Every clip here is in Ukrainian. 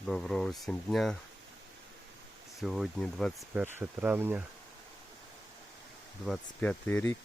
Доброго всім дня. Сьогодні 21 травня, 25 рік.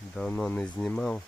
Давно не знімав,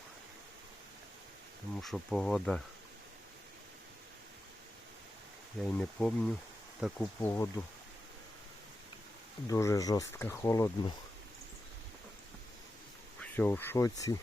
тому що погода, я й не пам'ятаю таку погоду. Дуже жорстко, холодно. Все в шоці.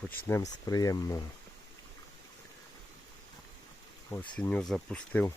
Почнемо з приємного. Осінню запустив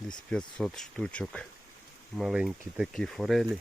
десь 500 штучок маленькі такі форелі.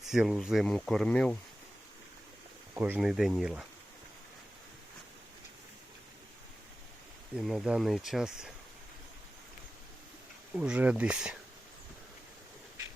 Цілу зиму кормив, кожний день їла. І на даний час вже десь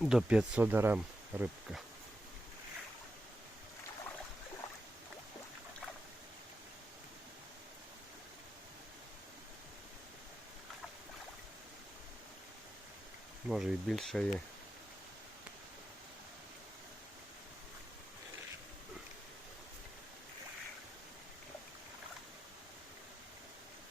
до 500 грам рибка. Може і більше є.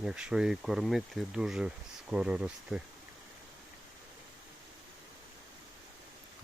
Якщо її кормити, дуже скоро росте.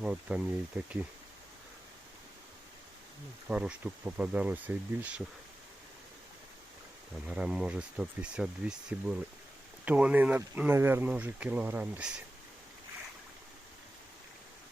От там є і такі пару штук попадалося і більших. Там грам може 150-200 були. То вони, напевно, вже кілограм десь.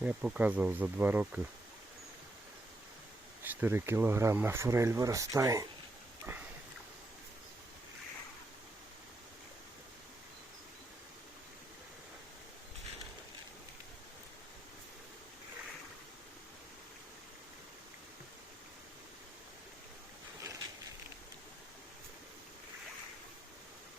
Я показував за два роки 4 кілограма форель виростає.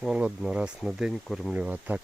Холодно, на день кормлю, а так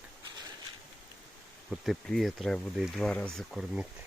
потепліє, треба буде і два рази кормити.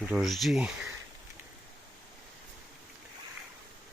Дожді.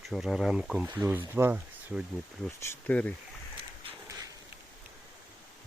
Вчора ранком плюс 2, сьогодні плюс 4.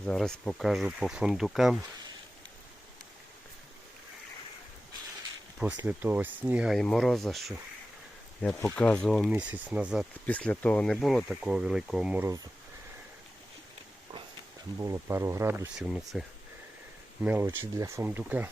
Зараз покажу по фундукам. Після того сніга і мороза, що я показував місяць назад. Після того не було такого великого морозу. Там було пару градусів, але це мелочі для фундука.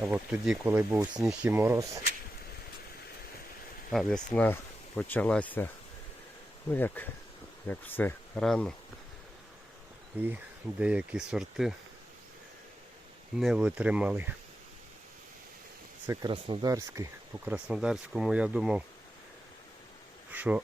А от тоді, коли був сніг і мороз, а весна почалася, ну як, як все рано. І деякі сорти не витримали. Це Краснодарський. По Краснодарському я думав, що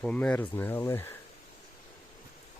померзне, але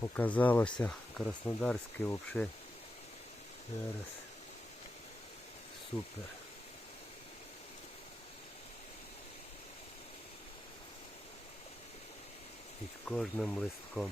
оказалося Краснодарський взагалі зараз супер. Під кожним листком.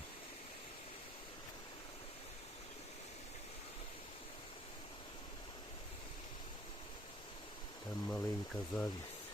Там маленька завість.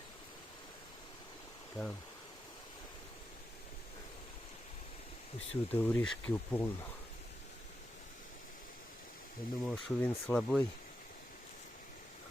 Там усюди орішків повно. Я думав, що він слабий.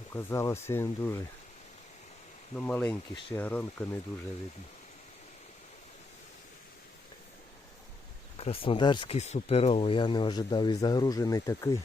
Оказалося він дуже. Ну маленький ще гронка не дуже видно. Краснодарський суперово, я не ожидав і загружений такий.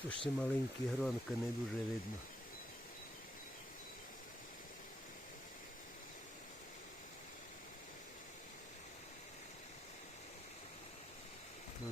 Що ще маленький гронка не дуже видно.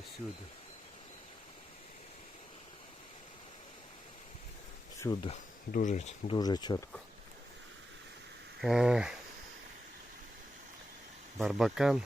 Ну сюди. Сюди. Дуже, дуже чітко. А, барбакан.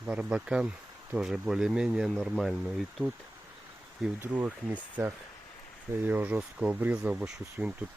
Барбакан теж більш-менш нормально. І тут, і в других місцях. Я його жорстко обрізав, бо щось він тут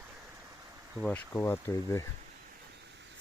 важковато йде.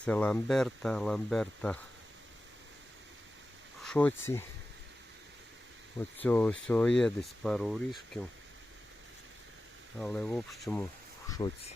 Це Ламберта, Ламберта в шоці. От цього всього є десь пару орішків. Але в общому в шоці.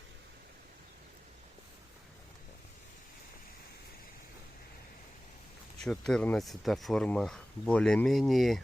Чотирнадцята форма більш-менш.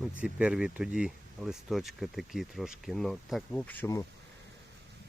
Ну, ці перві тоді листочки такі трошки. Ну так в общому,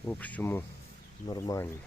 в общому нормально.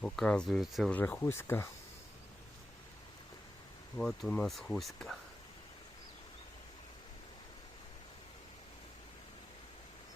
Показую, це вже хуська. От у нас хуська.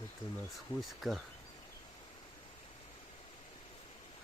От у нас хуська.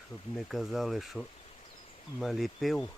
Щоб не казали, що наліпив.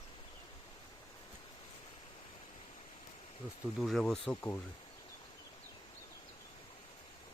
Просто дуже високо вже.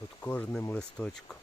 От кожним листочком.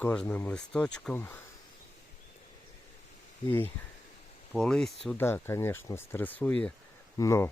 Кожним листочком. І по листю, да, звісно, стресує, но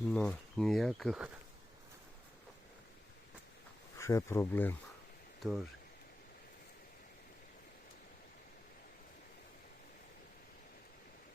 но ніяких ще проблем теж.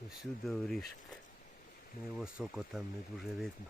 Всюди орішки. Ну і високо там не дуже видно.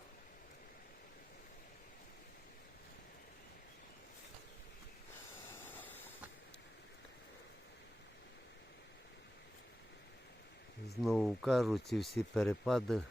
Знову кажу, ці всі перепади.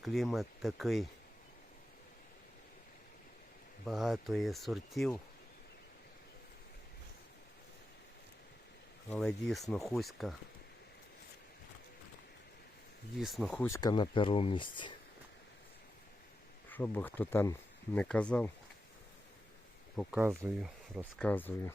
Клімат такий. Багато є сортів. Але дійсно хуська. Дійсно хуська на першому місці. Що би хто там не казав, показую, розказую.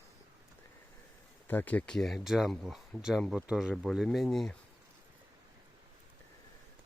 Так як є. Джамбо. Джамбо теж більш-менш.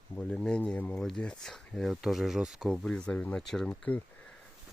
Більш-менш молодець. Я його теж жорстко обрізаю на черенки.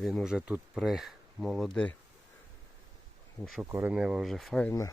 Він уже тут при молоде. Тому що коренева вже файна.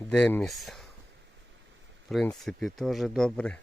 Деміс. В принципі, теж добре.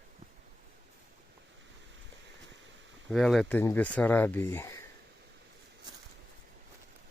Велетень Бесарабії.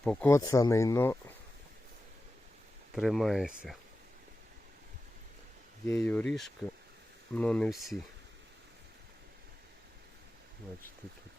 Покоцаний, но тримається. Є й але не всі. Бачите, тут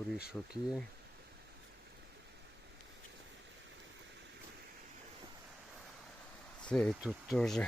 орішок є. Цей тут теж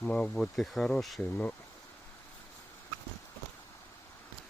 мав бути хороший, но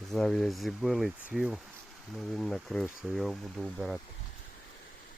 зав'язі били, цвів, ну він накрився, його буду вбирати.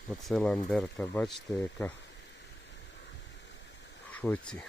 Оце Ламберта, бачите, яка в шоці.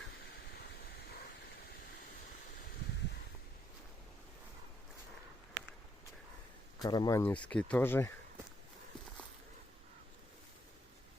Караманівський теж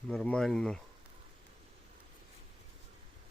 нормально.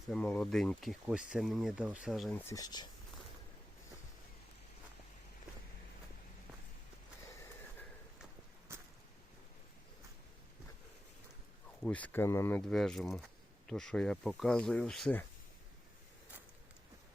Це молоденький. Костя мені дав саженці ще. Хуська на медвежому. То, що я показую все.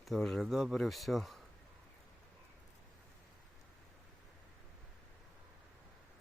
Тоже добре все.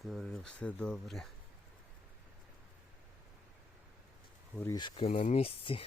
Тоже все добре. Орішки на місці.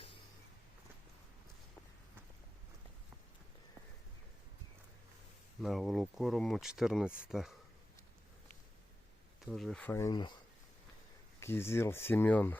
На голокорому 14. Тоже файно. Кізіл Сім'ян.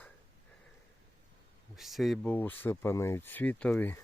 Усей був усипаний цвітові.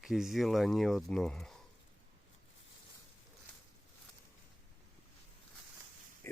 Кізіла ні одного.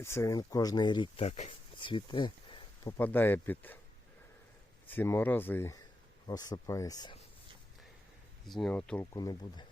Це він кожний рік так цвіте, попадає під ці морози і осипається. З нього толку не буде.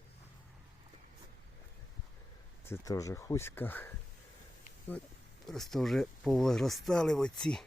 Це теж хуська. Просто вже повиростали оці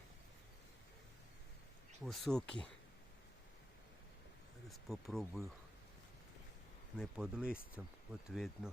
високі. Зараз попробую не під листям, от видно.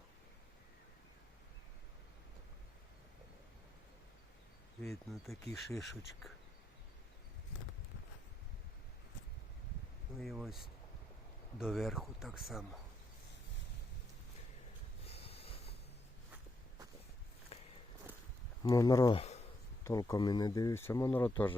Видно такі шишечки. Ну і ось доверху так само. Монро толком і не дивився. Монро теж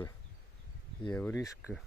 є орішки.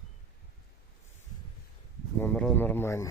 Монро нормально.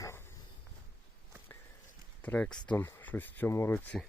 Трекстон щось в цьому році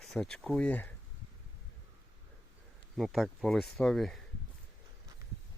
сачкує. Ну так по листові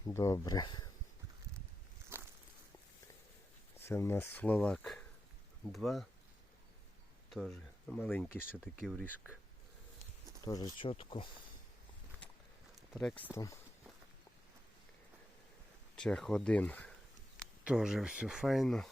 добре. Це в нас Словак 2. Теж маленький ще такий орішки. Теж чітко. Трекстон. Чех 1. Теж все файно.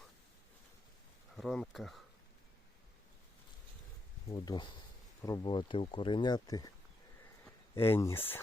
Гронка. Буду пробувати укореняти. Еніс.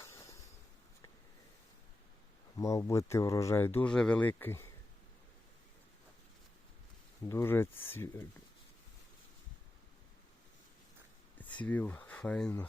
Мав бути врожай дуже великий. Дуже цві... цвів файно.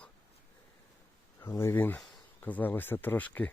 Але він, казалося, трошки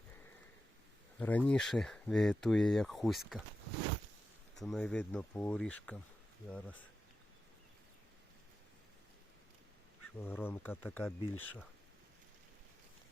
раніше вегетує як хуська. Це не видно по орішкам зараз. Що гронка така більша.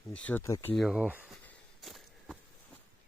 І все-таки його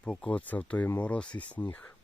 покоцав той мороз і сніг.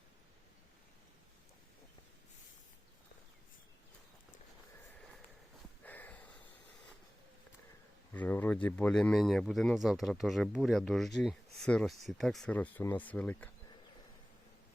Вже вроді більш-менш буде, ну завтра теж буря, дожді, сирості, так сирость у нас велика.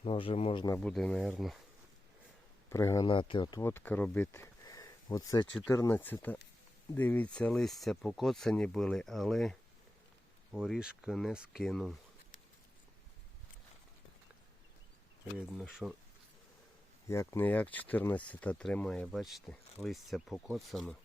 Ну вже можна буде, мабуть, пригинати, отводки робити. Оце 14 дивіться, листя покоцані були, але орішка не скинув. Видно, що як не як 14 тримає, бачите, листя покоцано,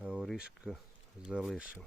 а орішка залишив.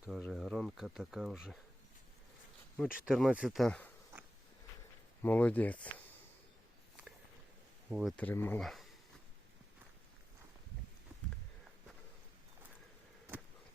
Теж гронка така вже. Ну, 14 молодець. Витримала.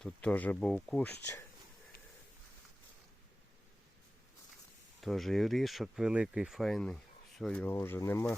Тут теж був кущ. Теж і рішок великий, файний. Все, його вже нема.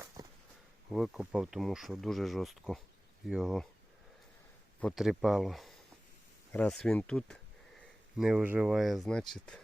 Викопав, тому що дуже жорстко його потріпало. Раз він тут не виживає, значить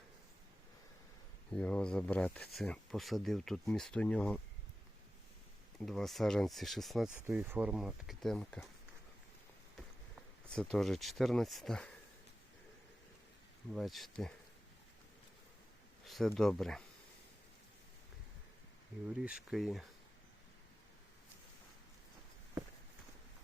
його забрати. Це посадив тут місто нього два саджанці 16 форми від китенка. Це теж 14. Бачите, все добре. І орішка є.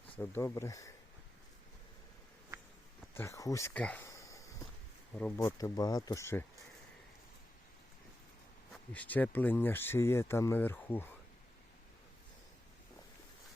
Все добре. Так, хуська. Роботи багато ще. І щеплення ще є там наверху.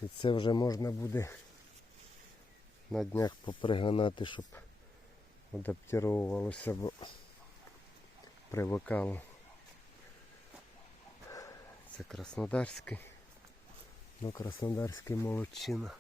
І це вже можна буде на днях попригинати, щоб адаптировувалося, бо привикало. Це Краснодарський. Ну, Краснодарський молодчина.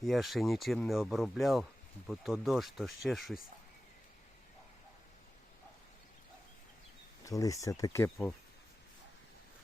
Я ще нічим не обробляв, бо то дощ, то ще щось. То листя таке по,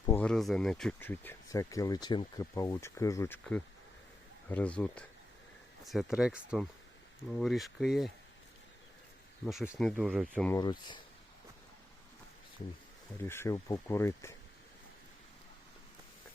погризане чуть-чуть. Всякі личинки, павучки, жучки гризуть. Це Трекстон. Ну, є. Ну щось не дуже в цьому році. Рішив покурити.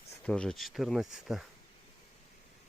Це теж 14.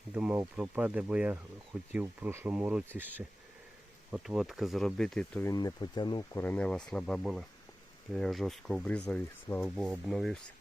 Думав пропаде, бо я хотів в прошлому році ще отводка зробити, то він не потягнув, коренева слаба була. Я жорстко обрізав і слава Богу обновився.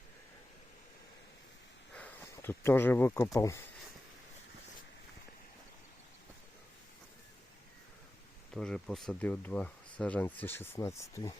Тут теж викопав. Теж посадив два саджанці 16 -ї.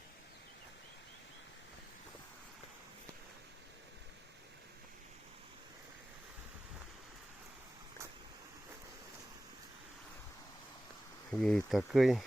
Є і такий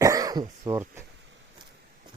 сорт.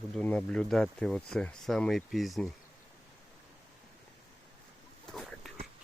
Буду наблюдати оце самий пізній.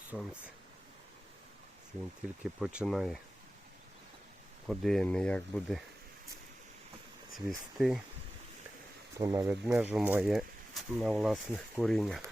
Сонце. Це він тільки починає. Подивимо, як буде цвісти, то на ведмежу моє на власних коріннях.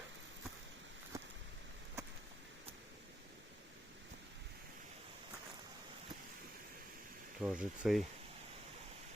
Тож цей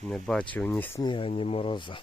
не бачив ні сніга, ні мороза.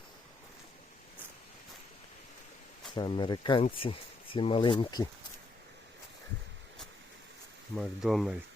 Це американці, ці маленькі. Макдональд.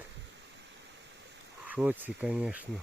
Шоці, звісно.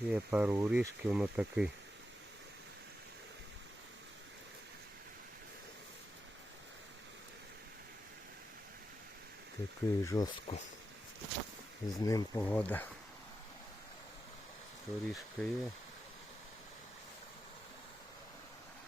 Є пару урішків, но такий. Такий жорстко. З ним погода. Орішка є.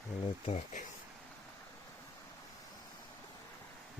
Але так.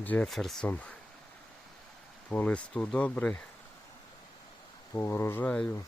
Джеферсон. По листу добре. По врожаю.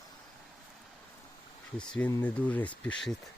Щось він не дуже спішить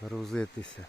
грузитися.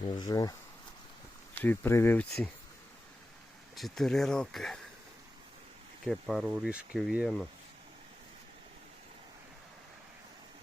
Вже цій прививці 4 роки. Таке пару орішків є, ну.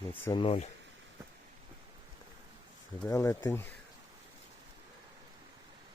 Ну це ноль. Це велетень.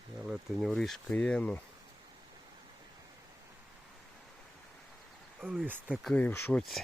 Велетень орішка є, ну. Лист такий в шоці.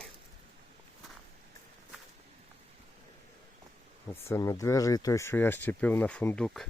Оце медвежий той, що я щепив на фундук.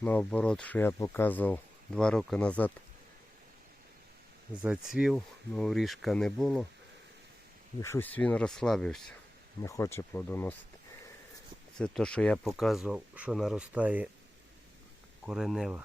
Наоборот, що я показував два роки назад зацвів, але орішка не було. І щось він розслабився, не хоче плодоносити. Це те, що я показував, що наростає коренева.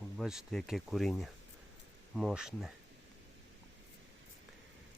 Бачите, яке коріння мощне.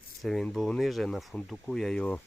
Це він був ниже на фундуку, я його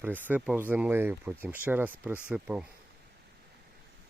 присипав землею, потім ще раз присипав.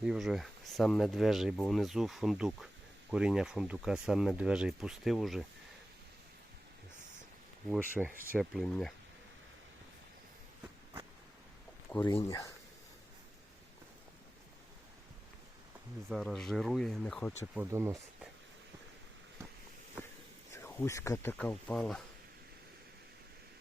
І вже сам медвежий, бо внизу фундук, коріння фундука, сам медвежий пустив уже вище щеплення коріння. Зараз жирує не хоче подоносити. Це хуська така впала.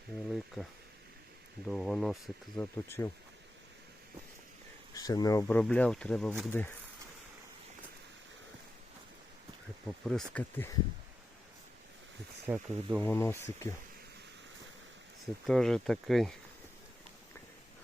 Велика. Довгоносик заточив. Ще не обробляв, треба буде поприскати від всяких довгоносиків. Це теж такий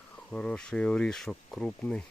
хороший орішок, крупний,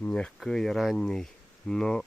м'який, ранній, но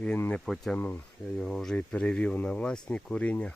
він не потягнув. Я його вже і перевів на власні коріння.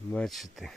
Бачите.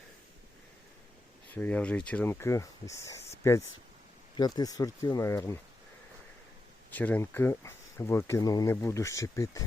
Все, я вже і черенки з 5, 5 сортів, мабуть. Черенки викинув, не буду щепити.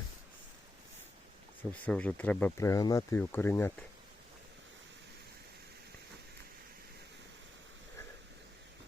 Це все вже треба пригинати і укоріняти.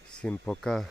Всім пока.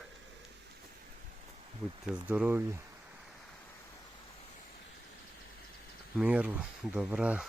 Будьте здорові. Миру, добра.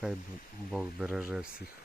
Хай Бог береже всіх.